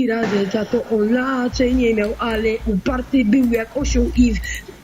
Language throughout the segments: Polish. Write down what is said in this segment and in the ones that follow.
Admira, że za to on raczej nie miał, ale uparty był jak osioł i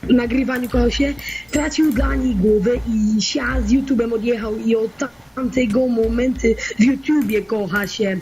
w nagrywaniu się, tracił dla nich głowę i się z YouTube'em odjechał i od tamtego momentu w YouTubie kocha się.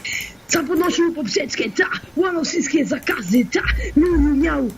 Co podnosił poprzeczkę, ta, łamał wszystkie zakazy, ta, Lulu miał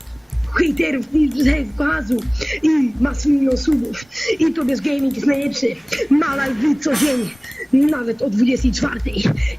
hejterów i gazu. I mas milion subów. I Tobias Gaming jest najlepszy ma live co dzień nawet o 24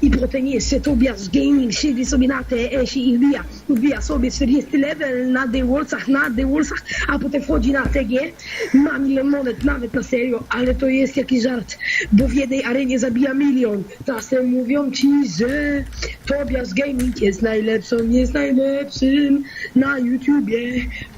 i potem jeszcze Tobias Gaming siedzi sobie na TS-ie i wbija wbija sobie 40 level na The Wallsach na The Wallsach a potem wchodzi na TG ma milion monet nawet na serio ale to jest jakiś żart bo w jednej arenie zabija milion. Czasem mówią ci, że Tobias Gaming jest najlepszą jest najlepszym na YouTubie.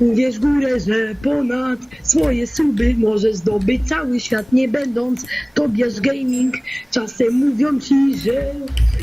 Uwierz górę, że ponad swoje suby możesz zdobyć cały świat, nie będąc Tobiasz Gaming. Czasem mówią ci, że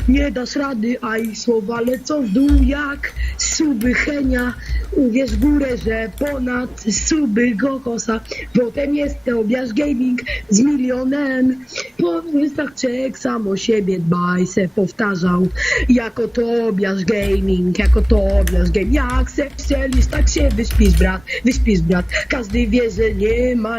nie dasz rady, a ich słowa lecą w dół jak suby Henia. Uwierz w górę, że ponad suby Gokosa. Potem jest Tobiasz Gaming z milionem. Po wystarczek sam o siebie dbaj, se powtarzał. Jako Tobiasz Gaming, jako Tobiasz Gaming. Jak se wstrzelisz, tak się wyśpisz brat, wyśpisz brat. Każdy wie, że nie ma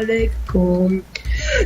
lekko.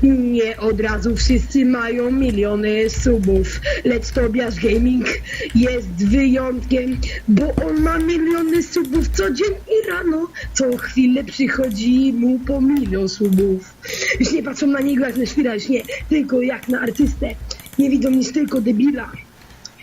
Nie od razu wszyscy mają miliony subów, lecz Tobiasz Gaming jest wyjątkiem, bo on ma miliony subów co dzień i rano. Co chwilę przychodzi mu po milion subów. Już nie patrzą na niego jak na świra, już nie, tylko jak na artystę. Nie widzą nic tylko debila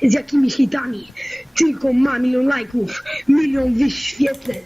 z jakimi hitami. Tylko ma milion lajków, milion wyświetleń.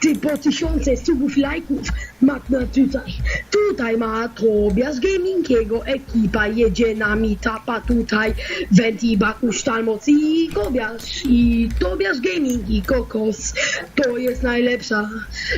Ty po tysiące subów lajków ma na tutaj. Tutaj ma Tobias Gaming, jego ekipa jedzie na meetupa tutaj. Venti, Bakusz, Talmoc i Tobiasz. I Tobiasz Gaming i Kokos. To jest najlepsza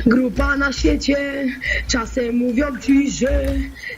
grupa na świecie. Czasem mówią ci, że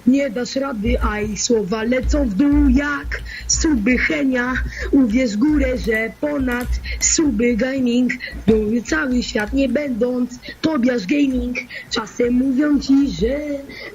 nie dasz rady, a ich słowa lecą w dół jak suby Henia. Uwierz górę, że ponad suby gaming były cały świat, nie będąc Tobiasz Gaming. Czasem mówią ci, że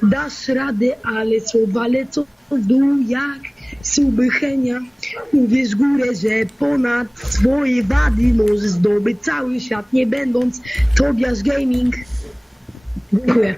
dasz radę, ale słowa lecą w dół jak suby Henia. Uwierz górę, że ponad swoje wady możesz zdobyć cały świat, nie będąc Tobiasz Gaming. Dziękuję.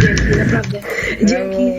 Dzięki, naprawdę. Dzięki.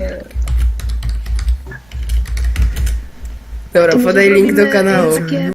Dobra, podaj link do kanału.